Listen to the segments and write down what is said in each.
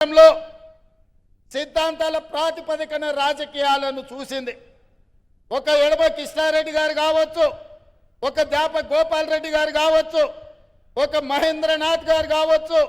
లో సిద్ధాంతాల ప్రాతిపదికన రాజకీయాలను చూసింది. ఒక ఎడమ కృష్ణారెడ్డి గారు కావచ్చు ఒక దేప గోపాల్ రెడ్డి గారు కావచ్చు ఒక మహేంద్రనాథ్ గారు కావచ్చు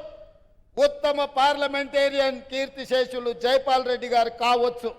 ఉత్తమ పార్లమెంటేరియన్ కీర్తిశేషులు జైపాల్ రెడ్డి గారు కావచ్చు.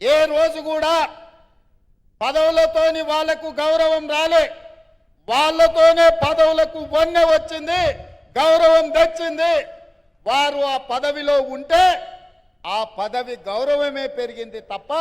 ఏ రోజు కూడా పదవులతోని వాళ్ళకు గౌరవం రాలే. వాళ్ళతోనే పదవులకు వన్నె వచ్చింది గౌరవం తెచ్చింది. వారు ఆ పదవిలో ఉంటే ఆ పదవి గౌరవమే పెరిగింది తప్ప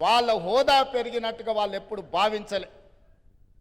వాళ్ళ హోదా పెరిగినట్టుగా వాళ్ళు ఎప్పుడు భావించలే.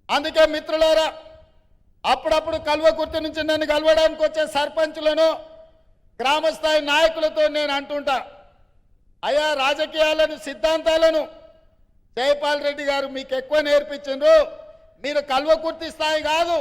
అందుకే మిత్రులారా అప్పుడప్పుడు కల్వకుర్తి నుంచి నన్ను కలవడానికి వచ్చే సర్పంచులను గ్రామస్థాయి నాయకులతో నేను అంటుంటా. అయా రాజకీయాలను సిద్ధాంతాలను జయపాల్ రెడ్డి గారు మీకు ఎక్కువ నేర్పించిండ్రు. మీరు కల్వకుర్తి స్థాయి కాదు.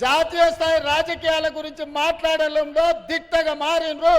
జాతీయ స్థాయి రాజకీయాల గురించి మాట్లాడడంలో దిట్టగా మారిండ్రు.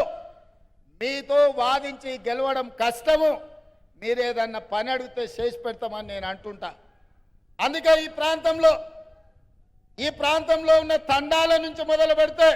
మీతో వాదించి గెలవడం కష్టము. మీరేదన్నా పని అడిగితే చేసి పెడతామని నేను అంటుంటా. అందుకే ఈ ప్రాంతంలో ఈ ప్రాంతంలో ఉన్న తండాల నుంచి మొదలు పెడితే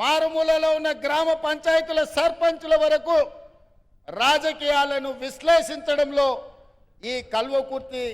మారుమూలలో ఉన్న గ్రామ పంచాయతీల సర్పంచుల వరకు రాజకీయాలను విశ్లేషించడంలో ఈ కల్వకుర్తి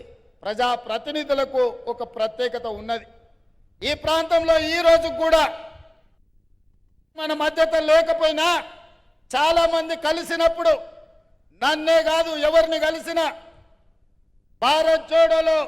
ప్రజా ప్రతినిధులకు ఒక ప్రత్యేకత ఉన్నది. ఈ ప్రాంతంలో ఈ రోజు కూడా మన మద్దతు లేకపోయినా చాలామంది కలిసినప్పుడు నన్నే కాదు ఎవరిని కలిసినా భారత్ జోడోలో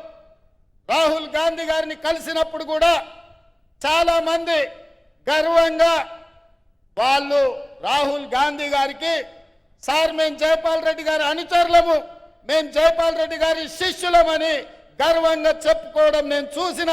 రాహుల్ గాంధీ గారిని కలిసినప్పుడు కూడా చాలామంది గర్వంగా వాళ్ళు రాహుల్ గాంధీ గారికి సార్ మేము జయపాల్ రెడ్డి గారి అనుచరులము మేము జయపాల్ రెడ్డి గారి శిష్యులమని గర్వంగా చెప్పుకోవడం నేను చూసిన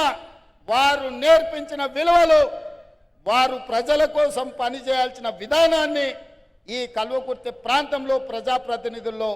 వారు నేర్పించిన విలువలు వారు ప్రజల కోసం పనిచేయాల్సిన విధానాన్ని ఈ కల్వకుర్తి ప్రాంతంలో ప్రజాప్రతినిధుల్లో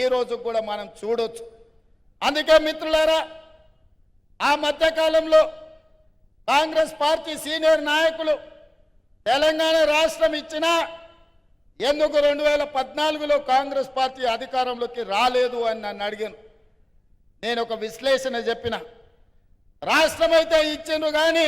ఈ రోజు కూడా మనం చూడొచ్చు. అందుకే మిత్రులారా ఆ మధ్యకాలంలో కాంగ్రెస్ పార్టీ సీనియర్ నాయకులు తెలంగాణ రాష్ట్రం ఇచ్చినా ఎందుకు రెండు వేల పద్నాలుగులో కాంగ్రెస్ పార్టీ అధికారంలోకి రాలేదు అని నన్ను అడిగాను నేను ఒక విశ్లేషణ చెప్పిన. రాష్ట్రం అయితే ఇచ్చాను కానీ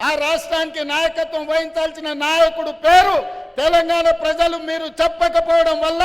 ఆ రాష్ట్రానికి నాయకత్వం వహించాల్సిన నాయకుడు పేరు తెలంగాణ ప్రజలు మీరు చెప్పకపోవడం వల్ల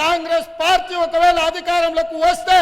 కాంగ్రెస్ పార్టీ ఒకవేళ అధికారంలోకి వస్తే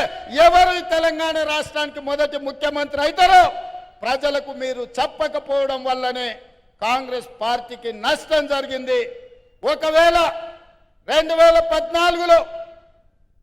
ఎవరు తెలంగాణ రాష్ట్రానికి మొదటి ముఖ్యమంత్రి అవుతారో ప్రజలకు మీరు చెప్పకపోవడం వల్లనే కాంగ్రెస్ పార్టీకి నష్టం జరిగింది. ఒకవేళ రెండు వేల పద్నాలుగులో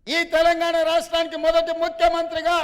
ఈ తెలంగాణ రాష్ట్రానికి మొదటి ముఖ్యమంత్రిగా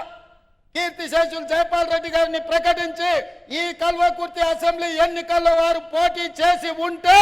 కీర్తిశేషులు జయపాల్ రెడ్డి గారిని ప్రకటించి ఈ కల్వకుర్తి అసెంబ్లీ ఎన్నికల్లో వారు పోటీ చేసి ఉంటే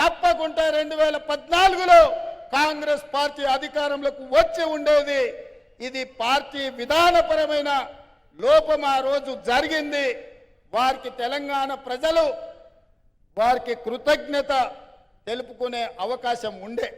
తప్పకుండా రెండు వేల పద్నాలుగులో కాంగ్రెస్ పార్టీ అధికారంలోకి వచ్చి ఉండేది. ఇది పార్టీ విధానపరమైన లోపం ఆ రోజు జరిగింది. వారికి తెలంగాణ ప్రజలు వారికి కృతజ్ఞత తెలుపుకునే అవకాశం ఉండే.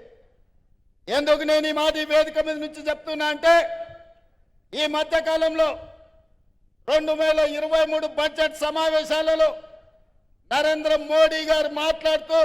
ఎందుకు నేను ఈ మాది వేదిక మీద నుంచి చెప్తున్నా అంటే ఈ మధ్యకాలంలో రెండు వేల ఇరవై మూడు బడ్జెట్ సమావేశాలలో నరేంద్ర మోడీ గారు మాట్లాడుతూ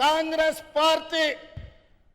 కాంగ్రెస్ పార్టీ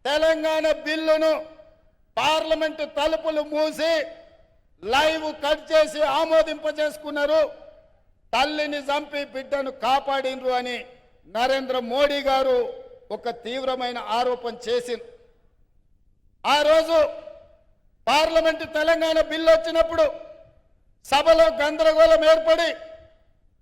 తెలంగాణ బిల్లును పార్లమెంటు తలుపులు మూసి లైవ్ కట్ చేసి ఆమోదింపజేసుకున్నారు. తల్లిని చంపి బిడ్డను కాపాడినరు అని నరేంద్ర మోడీ గారు ఒక తీవ్రమైన ఆరోపణ చేసింది ఆ రోజు పార్లమెంట్ తెలంగాణ బిల్లు వచ్చినప్పుడు సభలో గందరగోళం ఏర్పడి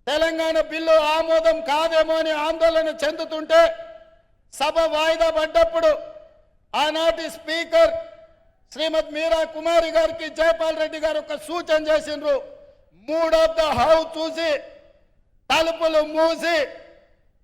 తెలంగాణ బిల్లు ఆమోదం కాదేమో అని ఆందోళన చెందుతుంటే సభ వాయిదా పడ్డప్పుడు ఆనాటి స్పీకర్ శ్రీమద్ మీరా కుమారి గారికి జయపాల్ రెడ్డి గారు ఒక సూచన చేసిండ్రు. మూడ్ ఆఫ్ ద హౌస్ చూసి తలుపులు మూసి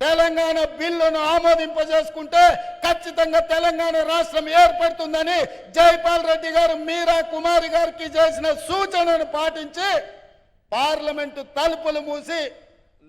తెలంగాణ బిల్లును ఆమోదింపజేసుకుంటే ఖచ్చితంగా తెలంగాణ రాష్ట్రం ఏర్పడుతుందని జైపాల్ రెడ్డి గారు మీరా కుమారి గారికి చేసిన సూచనను పాటించి పార్లమెంటు తలుపులు మూసి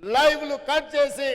లైవ్లు కట్ చేసి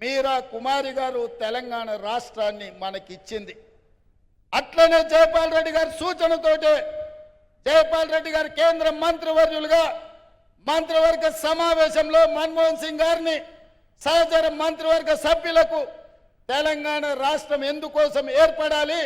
మీరా కుమారి గారు తెలంగాణ రాష్ట్రాన్ని మనకిచ్చింది. అట్లనే జైపాల్ రెడ్డి గారి సూచనతోటే జైపాల్ రెడ్డి గారు కేంద్ర మంత్రివర్యులుగా మంత్రివర్గ సమావేశంలో మన్మోహన్ సింగ్ గారిని సహచర మంత్రివర్గ సభ్యులకు తెలంగాణ రాష్ట్రం ఎందుకోసం ఏర్పడాలి?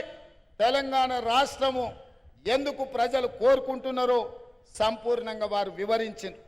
తెలంగాణ రాష్ట్రము ఎందుకు ప్రజలు కోరుకుంటున్నారో సంపూర్ణంగా వారు వివరించింది.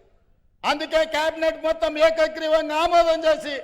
అందుకే కేబినెట్ మొత్తం ఏకగ్రీవంగా ఆమోదం చేసి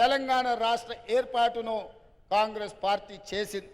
తెలంగాణ రాష్ట్ర ఏర్పాటును కాంగ్రెస్ పార్టీ చేసింది.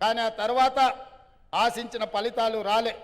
కానీ ఆ తర్వాత ఆశించిన ఫలితాలు రాలే.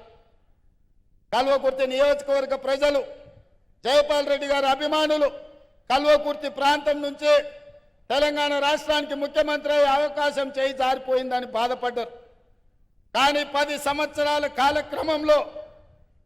కల్వకుర్తి నియోజకవర్గ ప్రజలు జయపాల్ రెడ్డి గారి అభిమానులు కల్వకుర్తి ప్రాంతం నుంచి తెలంగాణ రాష్ట్రానికి ముఖ్యమంత్రి అయ్యే అవకాశం చేయి జారిపోయిందని బాధపడ్డారు. కానీ పది సంవత్సరాల కాలక్రమంలో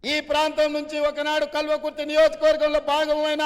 ఈ ప్రాంతం నుంచి ఒకనాడు కల్వకుర్తి నియోజకవర్గంలో భాగమైన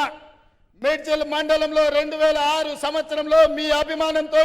మేడ్చల్ మండలంలో రెండు వేల ఆరు సంవత్సరంలో మీ అభిమానంతో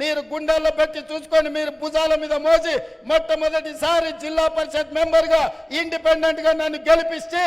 మీరు గుండెల్లో పెట్టి చూసుకొని మీరు భుజాల మీద మోసి మొట్టమొదటిసారి జిల్లా పరిషత్ మెంబర్గా ఇండిపెండెంట్గా నన్ను గెలిపిస్తే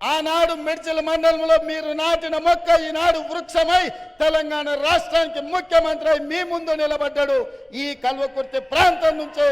ఆనాడు మిడ్చిల మండలంలో మీరు నాటిన మొక్క ఈనాడు వృక్షమై తెలంగాణ రాష్ట్రానికి ముఖ్యమంత్రి అయి మీ ముందు నిలబడ్డాడు. ఈ కల్వకుర్తి ప్రాంతం నుంచే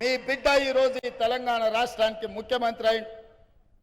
మీ బిడ్డ ఈరోజు ఈ తెలంగాణ రాష్ట్రానికి ముఖ్యమంత్రి అయింది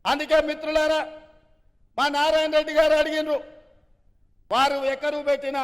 అందుకే మిత్రులారా మా నారాయణ రెడ్డి గారు అడిగినారు వారు ఎకరు పెట్టిన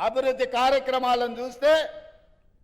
అభివృద్ధి కార్యక్రమాలను చూస్తే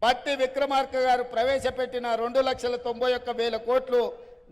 పట్టి విక్రమార్క గారు ప్రవేశపెట్టిన రెండు లక్షల తొంభై ఒక్క వేల కోట్లు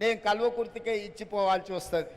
నేను కల్వకుర్తికే ఇచ్చిపోవాల్సి వస్తుంది.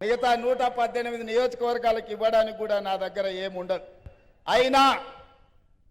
మిగతా నూట పద్దెనిమిది నియోజకవర్గాలకు ఇవ్వడానికి కూడా నా దగ్గర ఏముండదు. అయినా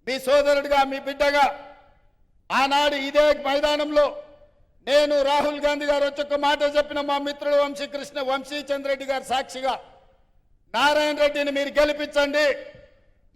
మీ సోదరుడిగా మీ బిడ్డగా ఆనాడు ఇదే మైదానంలో నేను రాహుల్ గాంధీ గారు వచ్చి ఒక మాట చెప్పిన మా మిత్రుడు వంశీకృష్ణ వంశీచంద్ర రెడ్డి గారు సాక్షిగా నారాయణ రెడ్డిని మీరు గెలిపించండి.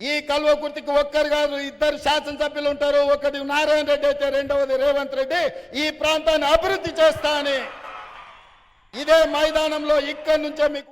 ఈ కల్వకుర్తికి ఒక్కరు కాదు ఇద్దరు శాసనసభ్యులు ఉంటారు. ఒకటి నారాయణ రెడ్డి అయితే రెండవది రేవంత్ రెడ్డి. ఈ ప్రాంతాన్ని అభివృద్ధి చేస్తా అని ఇదే మైదానంలో ఇక్కడి నుంచే మీకు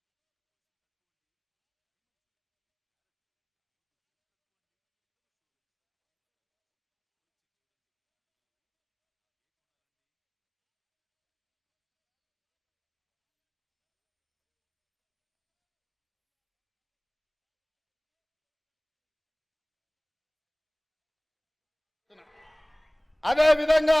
అదేవిధంగా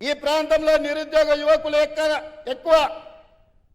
ఈ ప్రాంతంలో నిరుద్యోగ యువకులు ఎక్కువ ఎక్కువ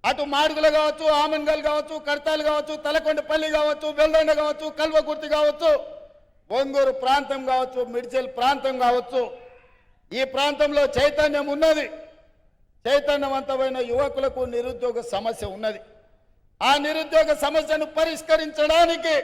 అటు మాడుగులు కావచ్చు ఆమన్గల్ కావచ్చు కర్తాలు కావచ్చు తలకొండపల్లి కావచ్చు వెల్దండ కావచ్చు కల్వకుర్తి కావచ్చు ఒంగూరు ప్రాంతం కావచ్చు మిడ్చల్ ప్రాంతం కావచ్చు. ఈ ప్రాంతంలో చైతన్యం ఉన్నది. చైతన్యవంతమైన యువకులకు నిరుద్యోగ సమస్య ఉన్నది. ఆ నిరుద్యోగ సమస్యను పరిష్కరించడానికి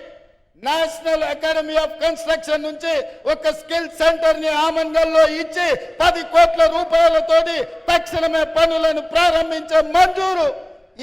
నేషనల్ అకాడమీ ఆఫ్ కన్స్ట్రక్షన్ నుంచి ఒక స్కిల్ సెంటర్ని ఆమన్గల్లో ఇచ్చి పది కోట్ల రూపాయలతోటి తక్షణమే పనులను ప్రారంభించే మంజూరు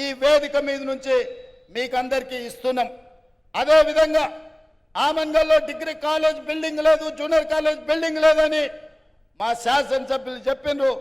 ఈ వేదిక మీద నుంచి మీకందరికీ ఇస్తున్నాం. అదే విధంగా ఆమన్గల్లో డిగ్రీ కాలేజ్ బిల్డింగ్ లేదు జూనియర్ కాలేజ్ బిల్డింగ్ లేదని మా శాసనసభ్యులు చెప్పిండ్రు.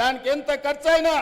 దానికి ఎంత ఖర్చైనా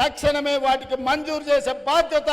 తక్షణమే వాటికి మంజూరు చేసే బాధ్యత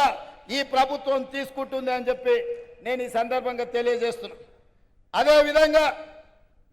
ఈ ప్రభుత్వం తీసుకుంటుంది అని చెప్పి నేను ఈ సందర్భంగా తెలియజేస్తున్నా. అదేవిధంగా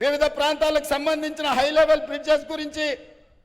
వివిధ ప్రాంతాలకు సంబంధించిన హై లెవెల్ బ్రిడ్జెస్ గురించి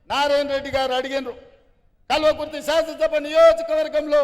నారాయణ రెడ్డి గారు అడిగినరు. కల్వకుర్తి శాసనసభ నియోజకవర్గంలో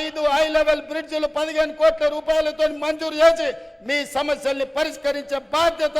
ఐదు హై లెవెల్ బ్రిడ్జిలు పదిహేను కోట్ల రూపాయలతో మంజూరు చేసి మీ సమస్యల్ని పరిష్కరించే బాధ్యత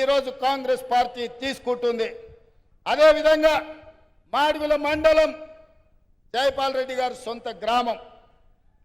ఈరోజు కాంగ్రెస్ పార్టీ తీసుకుంటుంది. అదేవిధంగా మాడుగుల మండలం జయపాల్ రెడ్డి గారి సొంత గ్రామం.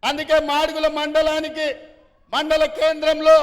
అందుకే మాడుగుల మండలానికి మండల కేంద్రంలో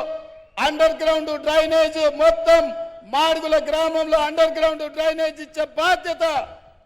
అండర్ గ్రౌండ్ డ్రైనేజ్ మొత్తం మాడుగుల గ్రామంలో అండర్ గ్రౌండ్ డ్రైనేజ్ ఇచ్చే బాధ్యత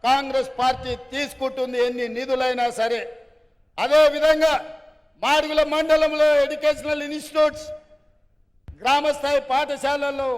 కాంగ్రెస్ పార్టీ తీసుకుంటుంది ఎన్ని నిధులైనా సరే. అదే విధంగా మాడుగుల మండలంలో ఎడ్యుకేషనల్ ఇన్స్టిట్యూట్స్ గ్రామస్థాయి పాఠశాలల్లో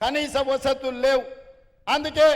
కనీస వసతులు లేవు. అందుకే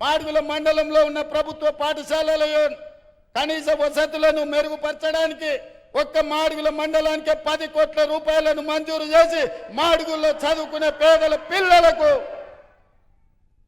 మాడుగుల మండలంలో ఉన్న ప్రభుత్వ పాఠశాలలో కనీస వసతులను మెరుగుపరచడానికి ఒక్క మాడుగుల మండలానికి పది కోట్ల రూపాయలను మంజూరు చేసి మాడుగుల్లో చదువుకునే పేదల పిల్లలకు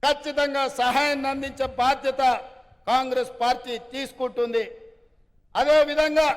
ఖచ్చితంగా సహాయాన్ని అందించే బాధ్యత కాంగ్రెస్ పార్టీ తీసుకుంటుంది. అదేవిధంగా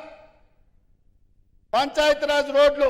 పంచాయతీరాజ్ రోడ్లు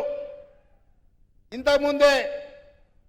ఇంతకుముందే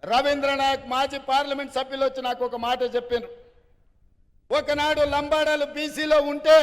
రవీంద్రనాయక్ మాజీ పార్లమెంట్ సభ్యులు వచ్చి నాకు ఒక మాట చెప్పారు ఒకనాడు లంబాడాలు బీసీలో ఉంటే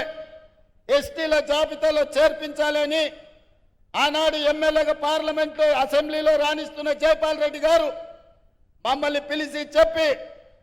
ఎస్టీల జాబితాలో చేర్పించాలని ఆనాడు ఎమ్మెల్యేగా పార్లమెంట్లో అసెంబ్లీలో రాణిస్తున్న జైపాల్ రెడ్డి గారు మమ్మల్ని పిలిచి చెప్పి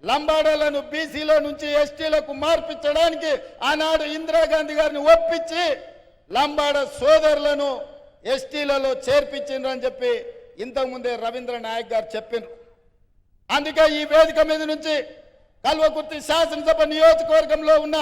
లంబాడలను బీసీలో నుంచి ఎస్టీలకు మార్పించడానికి ఆనాడు ఇందిరాగాంధీ గారిని ఒప్పించి లంబాడ సోదరులను ఎస్టీలలో చేర్పించిండ్రు చెప్పి ఇంతకుముందే రవీంద్ర నాయక్ గారు చెప్పిండ్రు అందుకే ఈ వేదిక మీద నుంచి కల్వకుర్తి శాసనసభ నియోజకవర్గంలో ఉన్న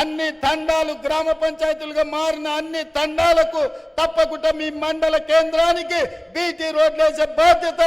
అన్ని తండాలు గ్రామ పంచాయతీలుగా మారిన అన్ని తండాలకు తప్పకుండా మీ మండల కేంద్రానికి బీటీ రోడ్లు వేసే బాధ్యత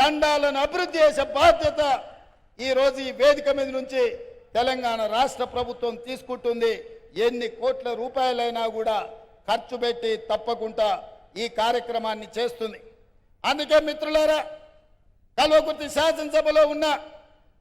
తండాలను అభివృద్ధి చేసే బాధ్యత ఈరోజు ఈ వేదిక మీద నుంచి తెలంగాణ రాష్ట్ర ప్రభుత్వం తీసుకుంటుంది. ఎన్ని కోట్ల రూపాయలైనా కూడా ఖర్చు పెట్టి తప్పకుండా ఈ కార్యక్రమాన్ని చేస్తుంది. అందుకే మిత్రులారా కల్వకుర్తి శాసనసభలో ఉన్న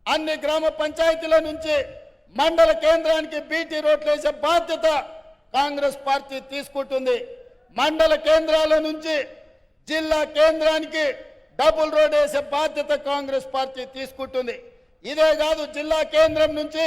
అన్ని గ్రామ పంచాయతీల నుంచి మండల కేంద్రానికి బీటీ రోడ్లు వేసే బాధ్యత కాంగ్రెస్ పార్టీ తీసుకుంటుంది. మండల కేంద్రాల నుంచి జిల్లా కేంద్రానికి డబుల్ రోడ్ వేసే బాధ్యత కాంగ్రెస్ పార్టీ తీసుకుంటుంది. ఇదే కాదు జిల్లా కేంద్రం నుంచి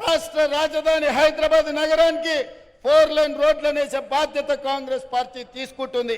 రాష్ట్ర రాజధాని హైదరాబాద్ నగరానికి ఫోర్ లైన్ రోడ్లను వేసే బాధ్యత కాంగ్రెస్ పార్టీ తీసుకుంటుంది.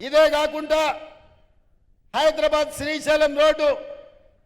ఇదే కాకుండా హైదరాబాద్ శ్రీశైలం రోడ్డు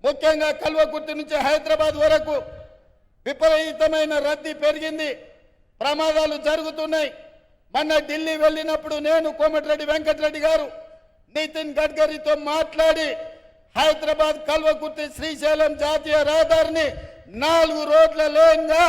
ముఖ్యంగా కల్వకుర్తి నుంచి హైదరాబాద్ వరకు విపరీతమైన రద్దీ పెరిగింది. ప్రమాదాలు జరుగుతున్నాయి. మొన్న ఢిల్లీ వెళ్ళినప్పుడు నేను కోమటిరెడ్డి వెంకటరెడ్డి గారు నితిన్ గడ్కరీతో మాట్లాడి హైదరాబాద్ కల్వకుర్తి శ్రీశైలం జాతీయ రహదారిని నాలుగు రోడ్ల లేన్గా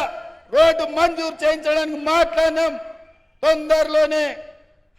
రోడ్డు మంజూరు చేయించడానికి మాట్లాడినాం. తొందరలోనే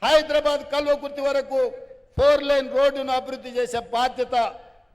హైదరాబాద్ కల్వకుర్తి వరకు ఫోర్ లైన్ రోడ్డును అభివృద్ధి చేసే బాధ్యత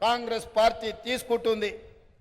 కాంగ్రెస్ పార్టీ తీసుకుంటుంది.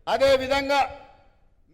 అదేవిధంగా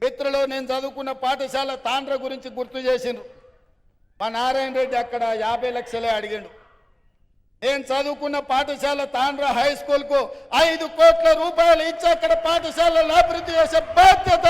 విధంగా నేను చదువుకున్న పాఠశాల తాండ్ర గురించి గుర్తు చేసిండ్రు. మా నారాయణ రెడ్డి అక్కడ యాభై లక్షలే అడిగిండు. నేను చదువుకున్న పాఠశాల తాండ్ర హై స్కూల్కు ఐదు కోట్ల రూపాయలు ఇచ్చి అక్కడ పాఠశాలలో అభివృద్ధి చేసే బాధ్యత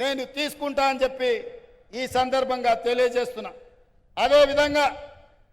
నేను తీసుకుంటా అని చెప్పి ఈ సందర్భంగా తెలియజేస్తున్నా. అదేవిధంగా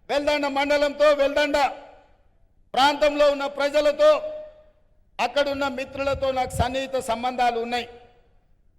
వెల్దండ మండలంతో వెల్దండ ప్రాంతంలో ఉన్న ప్రజలతో అక్కడున్న మిత్రులతో నాకు సన్నిహిత సంబంధాలు ఉన్నాయి.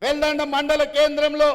వెల్దండ మండల కేంద్రంలో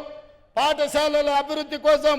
పాఠశాలల అభివృద్ధి కోసం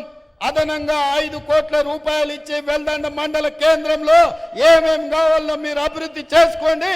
అదనంగా ఐదు కోట్ల రూపాయలు ఇచ్చి వెల్దండ మండల కేంద్రంలో ఏమేం కావాలో మీరు అభివృద్ధి చేసుకోండి.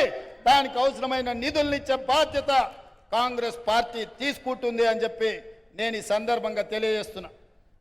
దానికి అవసరమైన నిధులను ఇచ్చే బాధ్యత కాంగ్రెస్ పార్టీ తీసుకుంటుంది అని చెప్పి నేను ఈ సందర్భంగా తెలియజేస్తున్నా.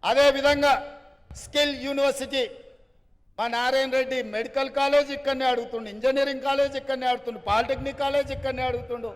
అదేవిధంగా స్కిల్ యూనివర్సిటీ మా నారాయణ రెడ్డి మెడికల్ కాలేజ్ ఇక్కడనే అడుగుతుండు ఇంజనీరింగ్ కాలేజ్ ఇక్కడనే అడుగుతుండు పాలిటెక్నిక్ కాలేజ్ ఇక్కడనే అడుగుతుండు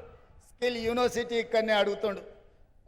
స్కిల్ యూనివర్సిటీ ఇక్కడనే అడుగుతుండు.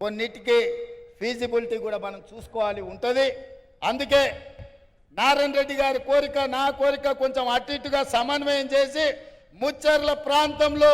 కొన్నిటికి ఫీజిబిలిటీ కూడా మనం చూసుకోవాలి ఉంటుంది. అందుకే నారాయణ రెడ్డి గారి కోరిక నా కోరిక కొంచెం అటు ఇటుగా సమన్వయం చేసి ముచ్చర్ల ప్రాంతంలో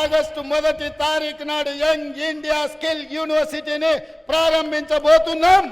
ఆగస్టు మొదటి తారీఖు నాడు యంగ్ ఇండియా స్కిల్ యూనివర్సిటీని ప్రారంభించబోతున్నాం.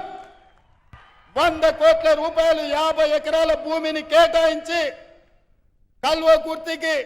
వంద కోట్ల రూపాయలు యాభై ఎకరాల భూమిని కేటాయించి కల్వకుర్తికి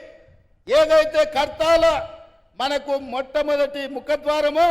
ఏదైతే కర్తాల మనకు మొట్టమొదటి ముఖద్వారమో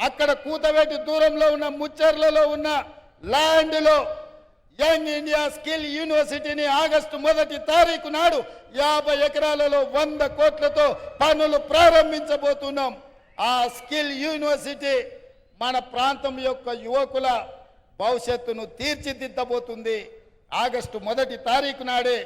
అక్కడ కూతవేటి దూరంలో ఉన్న ముచ్చర్లలో ఉన్న ల్యాండ్లో యంగ్ ఇండియా స్కిల్ యూనివర్సిటీని ఆగస్టు మొదటి తారీఖు నాడు యాభై ఎకరాలలో వంద కోట్లతో పనులు ప్రారంభించబోతున్నాం. ఆ స్కిల్ యూనివర్సిటీ మన ప్రాంతం యొక్క యువకుల భవిష్యత్తును తీర్చిదిద్దబోతుంది. ఆగస్టు మొదటి తారీఖు నాడే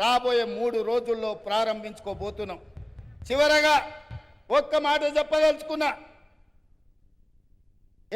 రాబోయే మూడు రోజుల్లో ప్రారంభించుకోబోతున్నాం. చివరగా ఒక్క మాట చెప్పదలుచుకున్నా.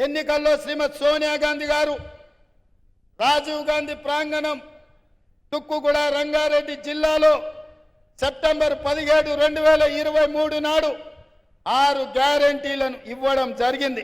ఎన్నికల్లో శ్రీమతి సోనియా గాంధీ గారు రాజీవ్ గాంధీ ప్రాంగణం తుక్కుగూడ రంగారెడ్డి జిల్లాలో సెప్టెంబర్ పదిహేడు రెండు వేల ఇరవై మూడు నాడు ఆరు గ్యారంటీలను ఇవ్వడం జరిగింది.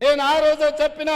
నేను ఆ రోజే చెప్పిన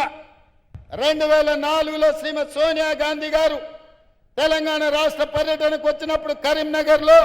రెండు వేల నాలుగులో శ్రీమతి సోనియా గాంధీ గారు తెలంగాణ రాష్ట్ర పర్యటనకు వచ్చినప్పుడు కరీంనగర్లో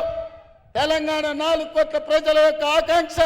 తెలంగాణ నాలుగు కోట్ల ప్రజల యొక్క ఆకాంక్ష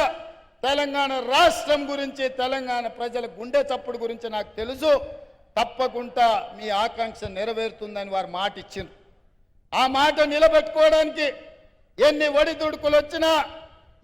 తెలంగాణ రాష్ట్రం గురించి తెలంగాణ ప్రజల గుండె చప్పుడు గురించి నాకు తెలుసు. తప్పకుండా మీ ఆకాంక్ష నెరవేరుతుందని వారు మాట ఇచ్చింది ఆ మాట నిలబెట్టుకోవడానికి ఎన్ని ఒడిదుడుకులు వచ్చినా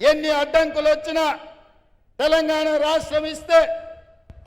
ఎన్ని అడ్డంకులు వచ్చినా తెలంగాణ రాష్ట్రం ఇస్తే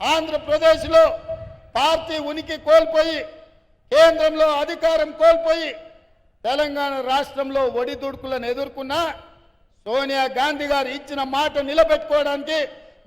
ఆంధ్రప్రదేశ్లో పార్టీ ఉనికి కోల్పోయి కేంద్రంలో అధికారం కోల్పోయి తెలంగాణ రాష్ట్రంలో ఒడిదుడుకులను ఎదుర్కొన్న సోనియా గాంధీ గారు ఇచ్చిన మాట నిలబెట్టుకోవడానికి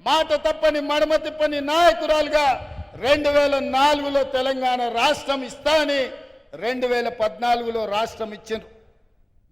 మాట తప్పని మడమ తిప్పని నాయకురాలుగా రెండు వేల నాలుగులో తెలంగాణ రాష్ట్రం ఇస్తా అని రెండు వేల పద్నాలుగులో రాష్ట్రం ఇచ్చిండ్రు.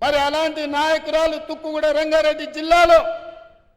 మరి అలాంటి నాయకురాలు తుక్కుగూడ రంగారెడ్డి జిల్లాలో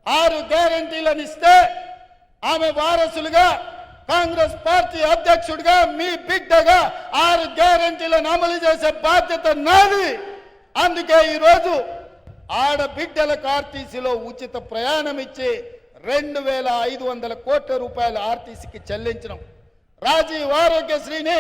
ఆరు గ్యారంటీలను ఇస్తే ఆమె వారసులుగా కాంగ్రెస్ పార్టీ అధ్యక్షుడిగా మీ బిడ్డగా ఆరు గ్యారంటీలను అమలు చేసే బాధ్యత నాది. అందుకే ఈరోజు ఆడబిడ్డలకు ఆర్టీసీలో ఉచిత ప్రయాణం ఇచ్చి రెండు వేల ఐదు వందల కోట్ల రూపాయలు ఆర్టీసీకి చెల్లించడం రాజీవ్ ఆరోగ్యశ్రీని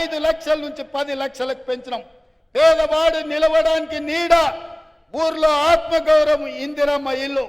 ఐదు లక్షల నుంచి పది లక్షలకు పెంచడం పేదవాడు నిలవడానికి నీడ ఊర్లో ఆత్మగౌరవం ఇందిరమ్మ ఇల్లు.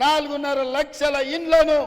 నాలుగున్నర లక్షల ఇండ్లను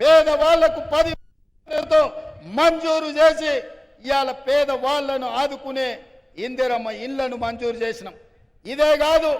పేదవాళ్ళకు పది మంజూరు చేసి ఇవాళ పేద వాళ్ళను ఆదుకునే ఇందిరమ్మ ఇళ్ళను మంజూరు చేసినాం. ఇదే కాదు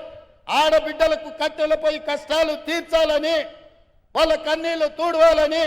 ఆడబిడ్డలకు కట్టెలపై కష్టాలు తీర్చాలని వాళ్ళ కన్నీళ్ళు తూడవాలని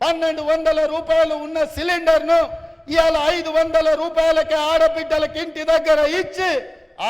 పన్నెండు వందల రూపాయలు ఉన్న సిలిండర్ను ఇవాళ ఐదు వందల రూపాయలకి ఆడబిడ్డలకి ఇంటి దగ్గర ఇచ్చి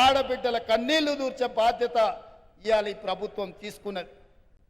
ఆడబిడ్డల కన్నీళ్ళు దూర్చే బాధ్యత ఇవాళ ఈ ప్రభుత్వం తీసుకున్నది.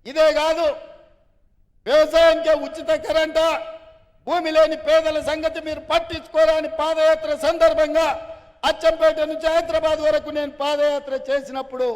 ఇదే కాదు వ్యవసాయానికి ఉచిత కరెంటా భూమి లేని పేదల సంగతి మీరు పట్టించుకోరాని పాదయాత్ర సందర్భంగా అచ్చంపేట నుంచి హైదరాబాద్ వరకు నేను పాదయాత్ర చేసినప్పుడు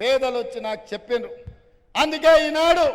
పేదలు వచ్చి నాకు చెప్పిండ్రు అందుకే ఈనాడు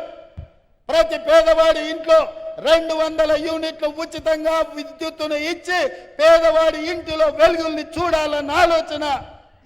ప్రతి పేదవాడి ఇంట్లో రెండు వందల యూనిట్లు ఉచితంగా విద్యుత్తును ఇచ్చి పేదవాడి ఇంటిలో వెలుగుల్ని చూడాలన్న ఆలోచన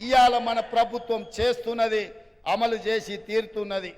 ఇవాళ మన ప్రభుత్వం చేస్తున్నది అమలు చేసి తీరుతున్నది.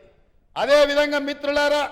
అదేవిధంగా మిత్రులారా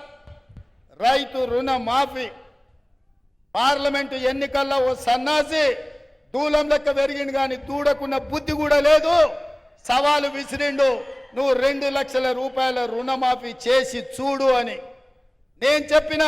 రైతు రుణ మాఫీ పార్లమెంటు ఎన్నికల్లో ఓ సన్నాసి దూలం లెక్క పెరిగిండు కానీ దూడకున్న బుద్ధి కూడా లేదు. సవాలు విసిరిండు. నువ్వు రెండు లక్షల రూపాయల రుణమాఫీ చేసి చూడు అని. నేను చెప్పిన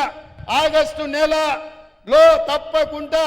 ఆగస్టు నెలలో తప్పకుండా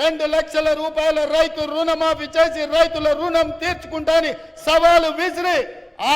రెండు లక్షల రూపాయల రైతు రుణమాఫీ చేసి రైతుల రుణం తీర్చుకుంటాని సవాలు విసిరి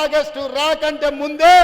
ఆగస్టు రాకంటే ముందే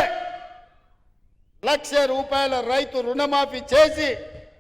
లక్ష రూపాయల రైతు రుణమాఫీ చేసి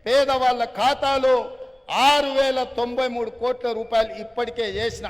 పేదవాళ్ళ ఖాతాలో ఆరు వేల తొంభై మూడు కోట్ల రూపాయలు ఇప్పటికే చేసిన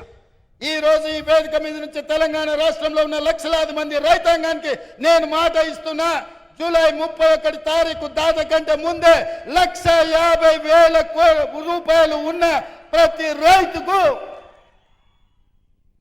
ఈ రోజు ఈ వేదిక మీద నుంచి తెలంగాణ రాష్ట్రంలో ఉన్న లక్షలాది మంది రైతాంగానికి నేను మాట ఇస్తున్నా. జూలై ముప్పై ఒకటి తారీఖు దాత కంటే ముందే లక్ష యాభై వేల కో- రూపాయలు ఉన్న ప్రతి రైతుకు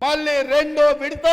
మళ్ళీ రెండో విడత.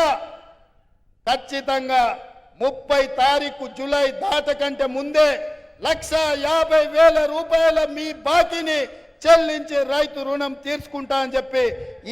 ఖచ్చితంగా ముప్పై తారీఖు జూలై దాత కంటే ముందే లక్ష యాభై వేల రూపాయల మీ బాకీని చెల్లించి రైతు రుణం తీర్చుకుంటా అని చెప్పి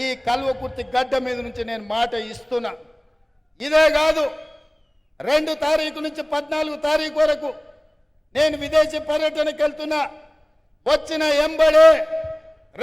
ఈ కల్వకుర్తి గడ్డ మీద నుంచి నేను మాట ఇస్తున్నా. ఇదే కాదు రెండు తారీఖు నుంచి పద్నాలుగు తారీఖు వరకు నేను విదేశీ పర్యటనకు వెళ్తున్నా. వచ్చిన ఎంబడే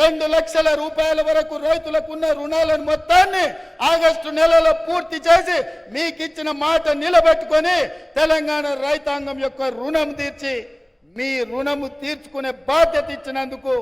రెండు లక్షల రూపాయల వరకు రైతులకు ఉన్న రుణాలను మొత్తాన్ని ఆగస్టు నెలలో పూర్తి చేసి మీకు ఇచ్చిన మాట నిలబెట్టుకొని తెలంగాణ రైతాంగం యొక్క రుణం తీర్చి మీ రుణము తీర్చుకునే బాధ్యత ఇచ్చినందుకు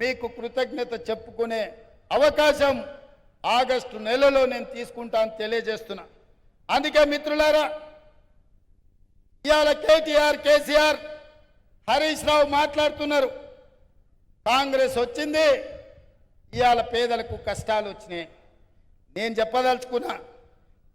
మీకు కృతజ్ఞత చెప్పుకునే అవకాశం ఆగస్టు నెలలో నేను తీసుకుంటాను తెలియజేస్తున్నా. అందుకే మిత్రులారా ఇవాళ కేటీఆర్ కేసీఆర్ హరీష్ రావు మాట్లాడుతున్నారు. కాంగ్రెస్ వచ్చింది ఇవాళ పేదలకు కష్టాలు వచ్చినాయి. నేను చెప్పదలుచుకున్నా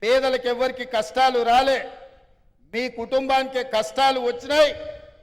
పేదలకు ఎవరికి కష్టాలు రాలే మీ కుటుంబానికి కష్టాలు వచ్చినాయి.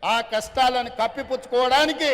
ఆ కష్టాలను కప్పిపుచ్చుకోవడానికి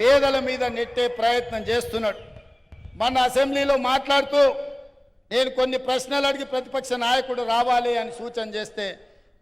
పేదల మీద నెట్టే ప్రయత్నం చేస్తున్నాడు. మన అసెంబ్లీలో మాట్లాడుతూ నేను కొన్ని ప్రశ్నలు అడిగి ప్రతిపక్ష నాయకుడు రావాలి అని సూచన చేస్తే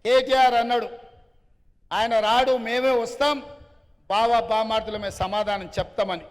కేటీఆర్ అన్నాడు ఆయన రాడు మేమే వస్తాం బావా మేము సమాధానం చెప్తామని.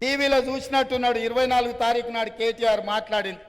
టీవీలో చూసినట్టున్నాడు ఇరవై నాలుగు తారీఖు నాడు కేటీఆర్ మాట్లాడింది.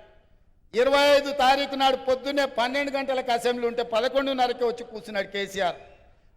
ఇరవై ఐదు తారీఖు నాడు పొద్దున్నే పన్నెండు గంటలకు అసెంబ్లీ ఉంటే పదకొండున్నరకే వచ్చి కూర్చున్నాడు కేసీఆర్.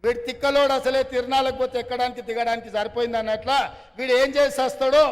వీడు తిక్కలోడు అసలే తిరణాలకు పోతే ఎక్కడానికి దిగడానికి సరిపోయింది అన్నట్ల వీడు ఏం చేసి వస్తాడో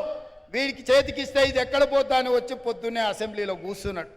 వీడికి చేతికి ఇస్తే ఇది ఎక్కడ పోతా అని వచ్చి పొద్దున్నే అసెంబ్లీలో కూర్చున్నాడు.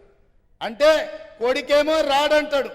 అంటే కొడుకేమో రాడంటాడు.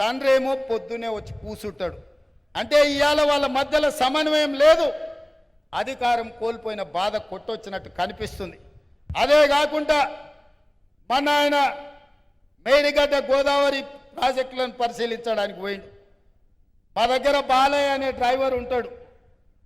తండ్రి ఏమో పొద్దునే వచ్చి కూసుంటాడు. అంటే ఇవాళ వాళ్ళ మధ్యలో సమన్వయం లేదు. అధికారం కోల్పోయిన బాధ కొట్టొచ్చినట్టు కనిపిస్తుంది. అదే కాకుండా మన ఆయన మేడిగడ్డ గోదావరి ప్రాజెక్టులను పరిశీలించడానికి పోయింది మా దగ్గర బాలయ్య అనే డ్రైవర్ ఉంటాడు.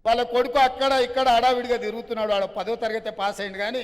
వాళ్ళ కొడుకు అక్కడ ఇక్కడ అడావిడిగా తిరుగుతున్నాడు. వాడు పదో తరగతి పాస్ అయింది కానీ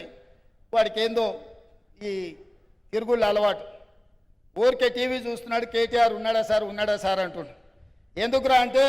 వాడికి ఏందో ఈ తిరుగుళ్ళు అలవాటు. ఊరికే టీవీ చూస్తున్నాడు కేటీఆర్ ఉన్నాడా సార్ ఉన్నాడా సార్ అంటుండు. ఎందుకురా అంటే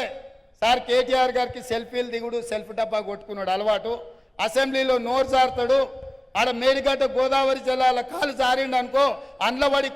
సార్ కేటీఆర్ గారికి సెల్ఫీలు దిగుడు సెల్ఫ్ డబ్బా కొట్టుకున్నాడు అలవాటు. అసెంబ్లీలో నోరు జారుతాడు. ఆడ మేడిగడ్డ గోదావరి జిల్లాల కాలు జారిండు అనుకో అండ్ల పడి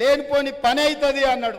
లేనిపోని పని అవుతుంది అన్నాడు.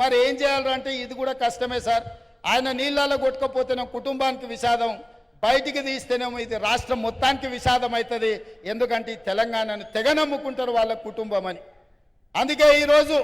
మరి ఏం చేయాలంటే ఇది కూడా కష్టమే సార్. ఆయన నీళ్ళలో కొట్టుకపోతేనే కుటుంబానికి విషాదం బయటికి తీస్తేనేమో ఇది రాష్ట్రం మొత్తానికి విషాదం అవుతుంది ఎందుకంటే ఈ తెలంగాణను తెగ నమ్ముకుంటారు వాళ్ళ కుటుంబం అని. అందుకే ఈరోజు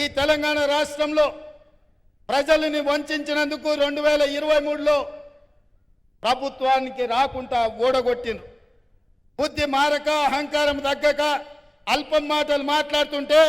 ఈ తెలంగాణ రాష్ట్రంలో ప్రజలని వంచినందుకు రెండు వేల ఇరవై మూడులో ప్రభుత్వానికి రాకుండా ఓడగొట్టిండ్రు. బుద్ధి మారక అహంకారం తగ్గక అల్పం మాటలు మాట్లాడుతుంటే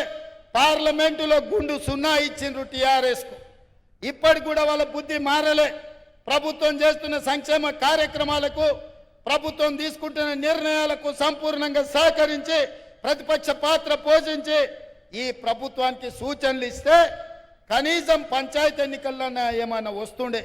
పార్లమెంటులో గుండు సున్నా ఇచ్చిండ్రు టీఆర్ఎస్కు. ఇప్పటికి కూడా వాళ్ళ బుద్ధి మారలే. ప్రభుత్వం చేస్తున్న సంక్షేమ కార్యక్రమాలకు ప్రభుత్వం తీసుకుంటున్న నిర్ణయాలకు సంపూర్ణంగా సహకరించి ప్రతిపక్ష పాత్ర పోషించి ఈ ప్రభుత్వానికి సూచనలు ఇస్తే కనీసం పంచాయతీ ఎన్నికల్లో ఏమైనా వస్తుండే.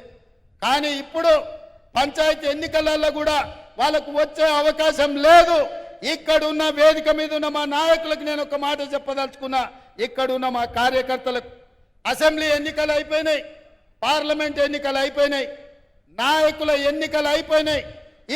కానీ ఇప్పుడు పంచాయతీ ఎన్నికలలో కూడా వాళ్ళకు వచ్చే అవకాశం లేదు. ఇక్కడ ఉన్న వేదిక మీద ఉన్న మా నాయకులకు నేను ఒక మాట చెప్పదలుచుకున్నా. ఇక్కడ ఉన్న మా కార్యకర్తలకు అసెంబ్లీ ఎన్నికలు అయిపోయినాయి పార్లమెంట్ ఎన్నికలు అయిపోయినాయి నాయకుల ఎన్నికలు అయిపోయినాయి.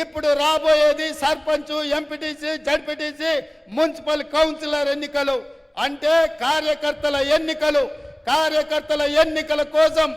ఇప్పుడు రాబోయేది sarpanch MPTC ZPTC municipal councillor ఎన్నికలు. అంటే కార్యకర్తల ఎన్నికలు. కార్యకర్తల ఎన్నికల కోసం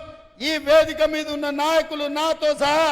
ఈ వేదిక మీద ఉన్న నాయకులు నాతో సహా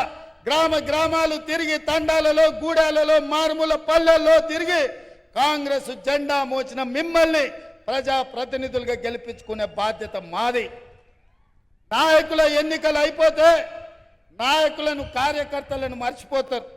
గ్రామ గ్రామాలు తిరిగి తండాలలో గూడాలలో మారుమూల పల్లెల్లో తిరిగి కాంగ్రెస్ జెండా మోచిన మిమ్మల్ని ప్రజా ప్రతినిధులుగా గెలిపించుకునే బాధ్యత మాది. నాయకుల ఎన్నికలు అయిపోతే నాయకులను కార్యకర్తలను మర్చిపోతారు.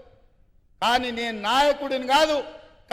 కానీ నేను నాయకుడిని కాదు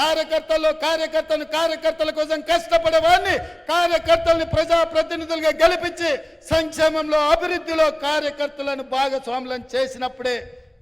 కార్యకర్తల్లో కార్యకర్తను కార్యకర్తల కోసం కష్టపడేవాడిని కార్యకర్తల్ని ప్రజా ప్రతినిధులుగా గెలిపించి సంక్షేమంలో అభివృద్ధిలో కార్యకర్తలను భాగస్వాములను చేసినప్పుడే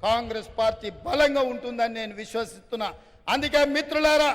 కాంగ్రెస్ పార్టీ బలంగా ఉంటుందని నేను విశ్వసిస్తున్నా. అందుకే మిత్రులారా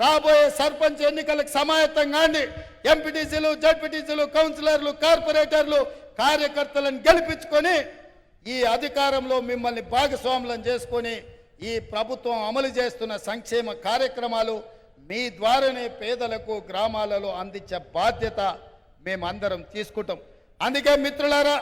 రాబోయే సర్పంచ్ ఎన్నికలకు సమాయత్తం కాండి ఎంపీటీసీలు జడ్పీటీసీలు కౌన్సిలర్లు కార్పొరేటర్లు కార్యకర్తలను గెలిపించుకొని ఈ అధికారంలో మిమ్మల్ని భాగస్వాములను చేసుకొని ఈ ప్రభుత్వం అమలు చేస్తున్న సంక్షేమ కార్యక్రమాలు మీ ద్వారానే పేదలకు గ్రామాలలో అందించే బాధ్యత మేమందరం తీసుకుంటాం. అందుకే మిత్రులారా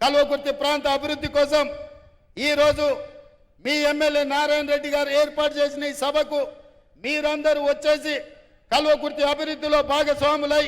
కల్వకుర్తి ప్రాంత అభివృద్ధి కోసం ఈరోజు మీ ఎమ్మెల్యే నారాయణ రెడ్డి గారు ఏర్పాటు చేసిన ఈ సభకు మీరందరూ వచ్చేసి కల్వకుర్తి అభివృద్ధిలో భాగస్వాములై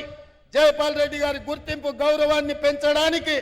జయపాల్ రెడ్డి గారి గుర్తింపు గౌరవాన్ని పెంచడానికి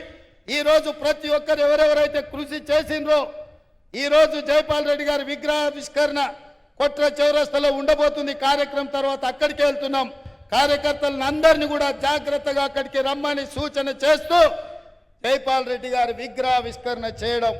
ఈ రోజు ప్రతి ఒక్కరు ఎవరెవరైతే కృషి చేసిండ్రో ఈరోజు జయపాల్ రెడ్డి గారి విగ్రహావిష్కరణ కొట్ర చౌరస్తలో ఉండబోతుంది. కార్యక్రమం తర్వాత అక్కడికి వెళ్తున్నాం. కార్యకర్తలను అందరినీ కూడా జాగ్రత్తగా అక్కడికి రమ్మని సూచన చేస్తూ జైపాల్ రెడ్డి గారి విగ్రహావిష్కరణ చేయడం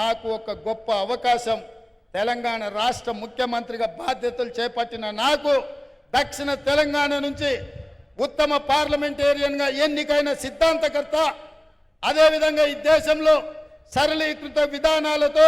నాకు ఒక గొప్ప అవకాశం. తెలంగాణ రాష్ట్ర ముఖ్యమంత్రిగా బాధ్యతలు చేపట్టిన నాకు దక్షిణ తెలంగాణ నుంచి ఉత్తమ పార్లమెంటేరియన్గా ఎన్నికైన సిద్ధాంతకర్త అదేవిధంగా ఈ దేశంలో సరళీకృత విధానాలతో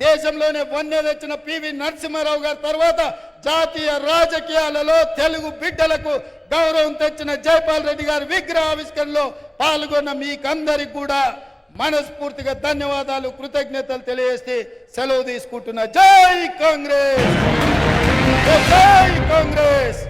దేశంలోనే వన్య తెచ్చిన పివి నరసింహారావు గారి తర్వాత జాతీయ రాజకీయాలలో తెలుగు బిడ్డలకు గౌరవం తెచ్చిన జైపాల్ రెడ్డి గారి విగ్రహావిష్కరణలో పాల్గొన్న మీకందరికి కూడా మనస్ఫూర్తిగా ధన్యవాదాలు కృతజ్ఞతలు తెలియజేసి సెలవు తీసుకుంటున్న జై కాంగ్రెస్! జై కాంగ్రెస్!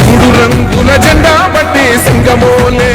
మూడు రంగుల జెండా బట్టి సింగమోలే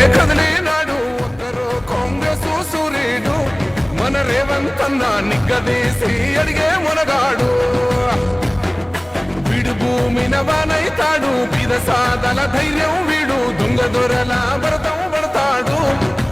భూమిన వానైతాడు పిద సాదల ధైర్యం వీడు. దొంగ దొరల భరతం పడతాడు.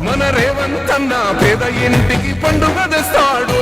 మన రేవంతన్న పేద ఇంటికి పండుగ తెస్తాడు.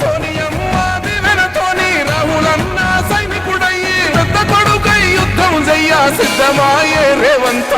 సోనియమ్మ దివెనతోని రాహులన్న సైనికుడయ్యి పెద్ద కొడుకై యుద్ధం చెయ్య సిద్ధమాయే రేవంత్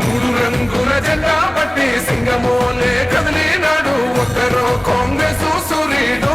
మూడు రంగుల జెండా పట్టి సింగమోలే కదిలినాడు. ఒక్కరో కాంగ్రెస్ సూర్యుడు